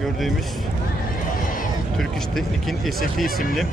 gördüğümüz Turkish Technic'in SLT isimli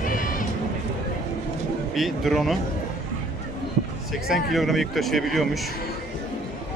bir drone'u 80 kilogram yük taşıyabiliyormuş.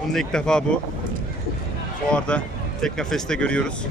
Bunu da ilk defa bu fuarda Teknofest'te görüyoruz.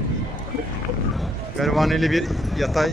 Pervaneli bir yatay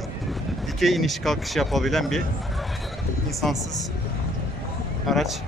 dikey iniş kalkış yapabilen bir insansız araç.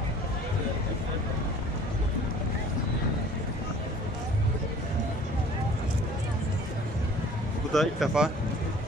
Bu da ilk defa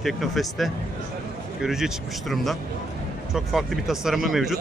Teknofest'te görücüye çıkmış durumda. Çok farklı bir tasarımı mevcut.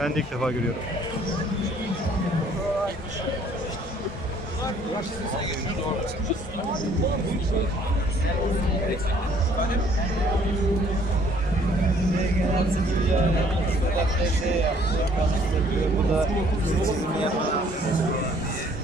Ben de ilk defa görüyorum.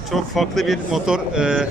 Çok farklı bir motor e,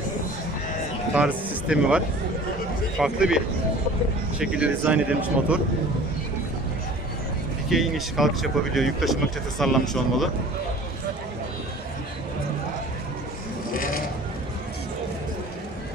tarzı sistemi var. Farklı bir şekilde dizayn edilmiş motor. Dikey iniş kalkış yapabiliyor. Yük taşımak için tasarlanmış olmalı.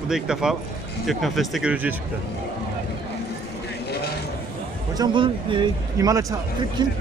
Bu da ilk defa Teknofest'te görücüye çıktı. Hocam bunun e, imalatçı Türk kim?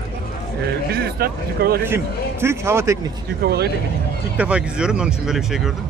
Ee, biziz üstad. Türk Hava Yolları Kim? Türk Hava Teknik. Türk Hava Teknik. İlk defa izliyorum onun için böyle bir şey gördüm.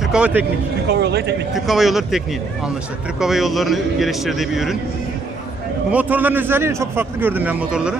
Türk Hava Teknik. Türk Hava Yolları Teknik. Türk Hava Yolları Tekniği anlaşıldı. Türk Hava Yolları'nın geliştirdiği bir ürün. Bu motorların özelliğini çok farklı gördüm ben motorları.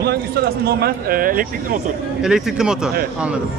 Bunların üstad aslında normal e, elektrikli motor. Elektrikli motor. Evet. Anladım.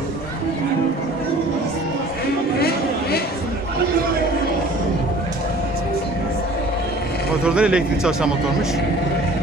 Motorlar elektrikli çalışan motormuş.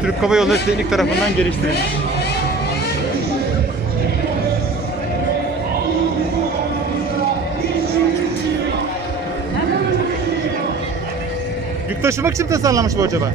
Türk Hava Yolları Teknik tarafından geliştirilmiş. Yük taşımak için mi tasarlanmış bu acaba?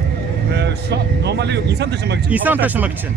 Ee, şu an normalde yok. İnsan taşımak için. İnsan taşımak için.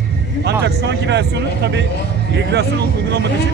Ancak şu anki versiyonu tabi regülasyon uygulamak için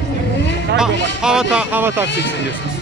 kargo var. hava, ta- hava taksi için diyorsunuz.